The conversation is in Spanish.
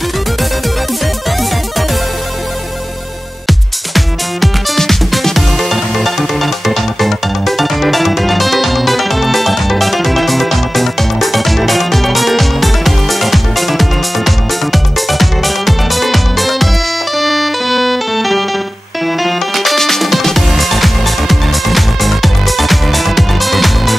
Sí.